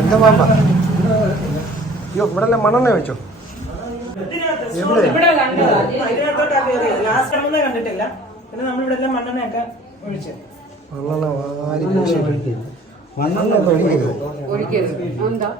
എന്താ മാമ്പ അയ്യോ ഇവിടെ എല്ലാം മണ്ണെണ്ണ വെച്ചോ എവിടെ? ഇവിടെ കണ്ടതാ. ഇതിനകത്തോട്ടാ കയറിയത് ലാസ്റ്റ് കണ്ടിട്ടില്ല. പിന്നെ നമ്മളിവിടെ എല്ലാം മണ്ണെണ്ണയൊക്കെ ഒഴിച്ചു. മണ്ണെണ്ണ വാരി പൂശിയിട്ട് മണ്ണെണ്ണ ഒഴിക്കരുത്. ഒഴിക്കരുത്. എന്താ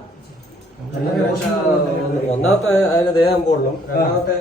ഒന്നാമത്തെ അതിന് ദേഹം പോടണം രണ്ടാമത്തെ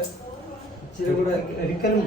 ഒരിക്കലും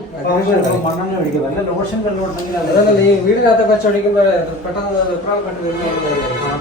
മണ്ണെണ്ണ ഒഴിക്കുക വല്ല ലോഷൻ വെള്ളം ഉണ്ടെങ്കിൽ അത് അതല്ല ഈ വീടിനകത്ത് വെച്ച് ഒഴിക്കുമ്പോൾ പെട്ടെന്ന് വെപ്രാളം കണ്ട് വരുന്ന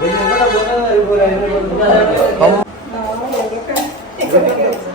പിന്നെ എങ്ങനെ പോകുന്നത് ഇതുപോലെ അതിന്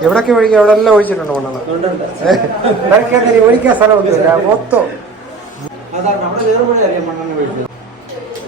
എവിടൊക്കെ ഒഴിക്കുക അവിടെ എല്ലാം ഒഴിച്ചിട്ടുണ്ട് മണ്ണെണ്ണ എന്തിന് ഒഴിക്കാൻ സ്ഥലമൊന്നുമില്ല മൊത്തം. അതാണ് അറിയാം മണ്ണെണ്ണ ഒഴിക്കുക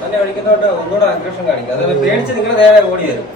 തന്നെ ഒഴിക്കുന്നോട്ട് ഒന്നുകൂടെ അഗ്രഷൻ കാണിക്കും. അത് പേടിച്ച് നിങ്ങൾ നേരെ ഓടി വരും.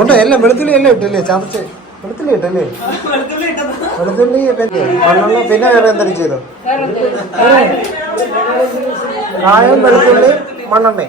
ഉണ്ട്? എല്ലാം വെളുത്തുള്ളി എല്ലാം ഇട്ടല്ലേ? ചതച്ച്. വെളുത്തുള്ളി ഇട്ടല്ലേ? വെളുത്തുള്ളി പിന്നെ മണ്ണെണ്ണ പിന്നെ വേറെ എന്തെങ്കിലും ചെയ്തു? കായം വെളുത്തുള്ളി മണ്ണെണ്ണ.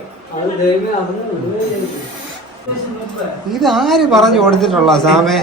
ഇത് ആര് പറഞ്ഞു കൊടുത്തിട്ടുള്ള സാമേ?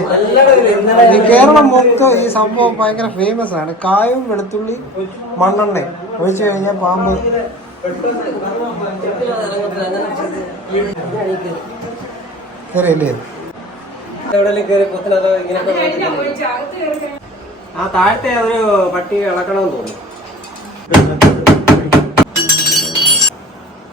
ഈ കേരളം മൊത്തം ഈ സംഭവം ഭയങ്കര ഫേമസ് ആണ്. കായം വെളുത്തുള്ളി മണ്ണെണ്ണ. ഒഴിച്ചു കഴിഞ്ഞാൽ പാമ്പ്. കയറിയല്ലേ? ആ താഴത്തെ ഒരു പട്ടി ഇളക്കണമെന്ന് തോന്നുന്നു.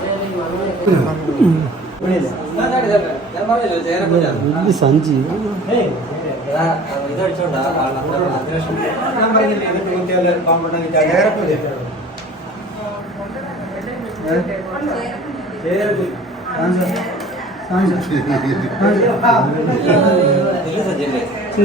ചേരക്കുഞ്ഞാണ് സഞ്ചി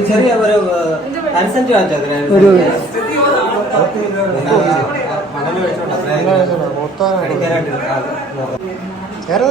ചെറിയ ഒരു കൺസെന്റ് ഒരു വേറെ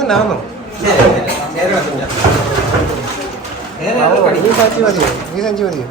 ഈ സഞ്ചി മതിയോ ഈ സഞ്ചി മതിയോ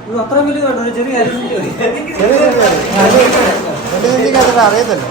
ചെറിയ സഞ്ചി എന്റെ സഞ്ചിക്കകത്തിട്ട് അറിയത്തില്ല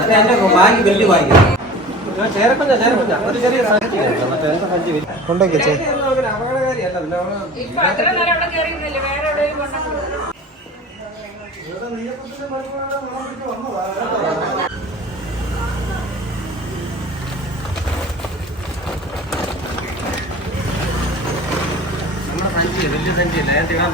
അത് എന്റെ ബാഗ് വലിയ ബാഗ് ചേരക്കുഞ്ഞ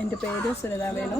എന്റെ പേര് സുനിത വേണു.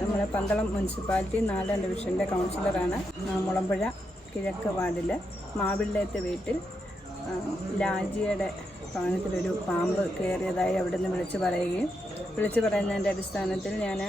നമ്മുടെ പന്തളം മുനിസിപ്പാലിറ്റി നാലാം ഡിവിഷന്റെ കൗൺസിലറാണ്. മുളമ്പുഴ കിഴക്ക് വാർഡിൽ മാവിള്ളേത്തെ വീട്ടിൽ രാജിയുടെ ലാജിയുടെ ഭവനത്തിലൊരു പാമ്പ് കയറിയതായി അവിടെ നിന്ന് വിളിച്ചു പറയുകയും വിളിച്ചു പറയുന്നതിന്റെ അടിസ്ഥാനത്തിൽ ഞാൻ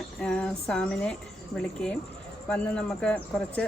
സാമിനെ വിളിക്കുകയും വന്ന് നമുക്ക് കുറച്ച്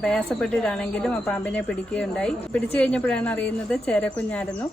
പ്രയാസപ്പെട്ടിട്ടാണെങ്കിലും ആ പാമ്പിനെ പിടിക്കുകയുണ്ടായി. പിടിച്ചു കഴിഞ്ഞപ്പോഴാണ് അറിയുന്നത് ചേരക്കുഞ്ഞായിരുന്നു.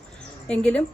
എങ്കിലും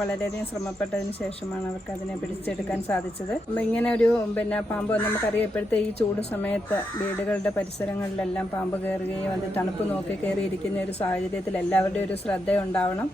വളരെയധികം ശ്രമപ്പെട്ടതിന് ശേഷമാണ് അവർക്ക് അതിനെ പിടിച്ചെടുക്കാൻ സാധിച്ചത്. ഇങ്ങനെ ഒരു പിന്നെ പാമ്പ് നമുക്കറിയാം ഇപ്പോഴത്തെ ഈ ചൂട് സമയത്ത് വീടുകളുടെ പരിസരങ്ങളിലെല്ലാം പാമ്പ് കയറുകയും അത് തണുപ്പ് നോക്കി കയറിയിരിക്കുന്ന ഒരു സാഹചര്യത്തിൽ എല്ലാവരുടെയും ഒരു ശ്രദ്ധ ഉണ്ടാവണം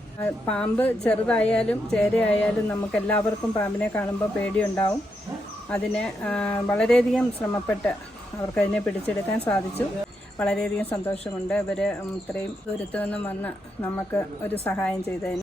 പാമ്പ് ചെറുതായാലും ചേരയായാലും നമുക്ക് എല്ലാവർക്കും പാമ്പിനെ കാണുമ്പോൾ പേടിയുണ്ടാവും. അതിനെ വളരെയധികം ശ്രമപ്പെട്ട് അവർക്കതിനെ പിടിച്ചെടുക്കാൻ സാധിച്ചു. വളരെയധികം സന്തോഷമുണ്ട്. ഇവർ ഇത്രയും ദൂരത്തു നിന്നും വന്ന് നമുക്ക് ഒരു സഹായം ചെയ്തതിന്.